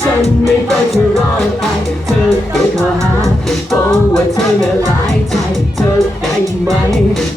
ฉันไม่ต้องจะรอดไป เธอเกิดขอหาบอกว่าเธอน่ะหลายใจ เธอได้ไหม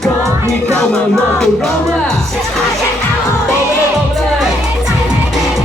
ก็ให้เข้ามามอบตัวเราว่าบอกไปเลยบอกไปเลย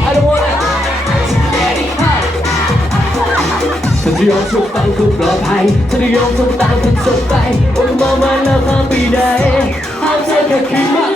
I don't wanna เธอจะยอมชุบฟังคือปลอดภัยเธอจะยอมทำตามคนสดไปโอ้ยมองมาแล้วพาไปไหนห้ามเธอแค่คิดว่า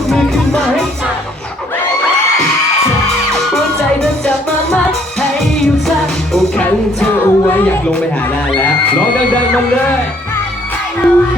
กมือขึ้นมาให้จับหัวใจเธอจับมามัดให้อยู่ซะโอ้ขังเธอเอาไว้อยากลงไปหาหน้าแล้วร้องดังๆมันเลย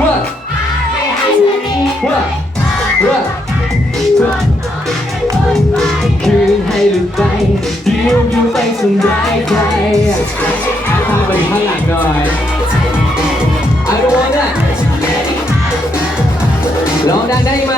ว่าว่าว่าคืนให้หลุดไปเดี๋ยวอยู่ไปทำร้ายใครพาไปข้างหลังหน่อย I don't wanna ร้องดังได้ไหม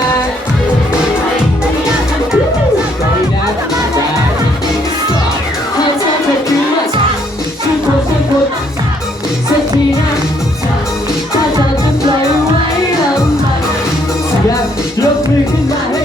มือขึ้นมาให้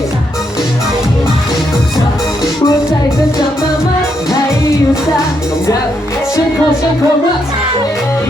หัวใจจะจับมามัดให้อยู่ซะครับฉันคงฉันคงว่า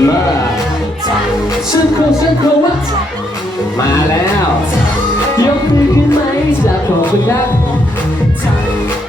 มาฉันคงฉันคงว่ามาแล้ว ยกมือขึ้นมาให้จับขอบคุณครับ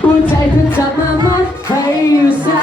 หัวใจจะจับมามัดให้อยู่ซะ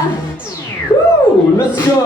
Let's go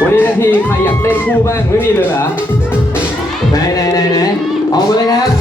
วันนี้นาทีใครอยากเต้นคู่บ้างไม่มีเลยเหรอ ออกมาเลยครับ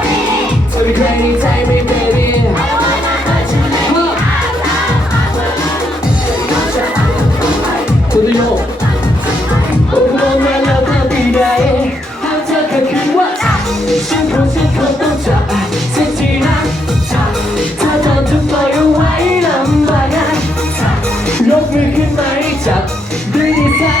ด้วยดีสัก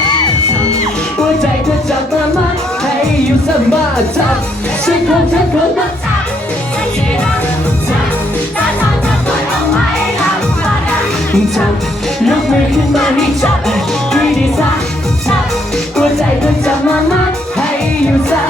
หัวใจเธอจับมามัดให้อยู่เสมอจับฉันคงฉันคงต้องจับจับยกมือขึ้นมาให้จับด้วยดีสักหัวใจเธอจะมามัดให้อยู่ซะ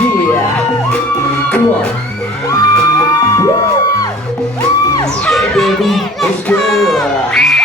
Yeah Come on Baby let's go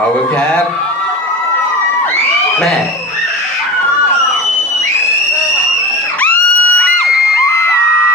ขอบคุณครับ แม่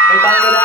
ไม่ต้องก็ได้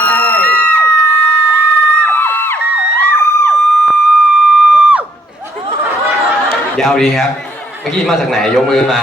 ยาวดีครับ เมื่อกี้มาจากไหนยกมือมา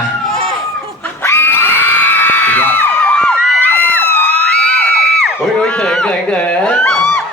โอ้ยโอ้ยเขินเขินเขิน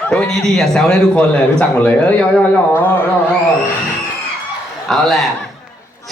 โอ้ยวันนี้ดีอะแซวได้ทุกคนเลยรู้จักหมดเลย เอ้ยยอยอยอยอ เอาแหละ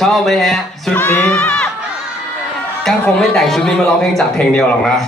ชอบไหมฮะชุดนี้ก้างคงไม่แต่งชุดนี้มาร้องเพลงจากเพลงเดียวหรอกนะ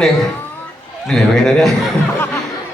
หนึ่งเหนื่อยเหมือนกันนะเนี่ย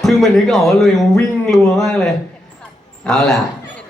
เพิ่งมานึกออกว่าลุยวิ่งรัวมากเลย เอาล่ะ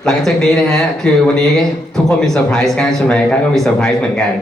หลังจากนี้นะฮะ คือวันนี้ทุกคนมีเซอร์ไพรส์กันใช่ไหมก้างก็มีเซอร์ไพรส์เหมือนกัน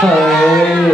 เฮ้ย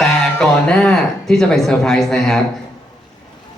แต่ก่อนหน้าที่จะไปเซอร์ไพรส์นะครับ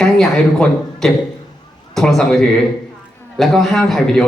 ก้างอยากให้ทุกคนเก็บ โทรศัพท์มือถือ แล้วก็ห้ามถ่ายวิดีโอ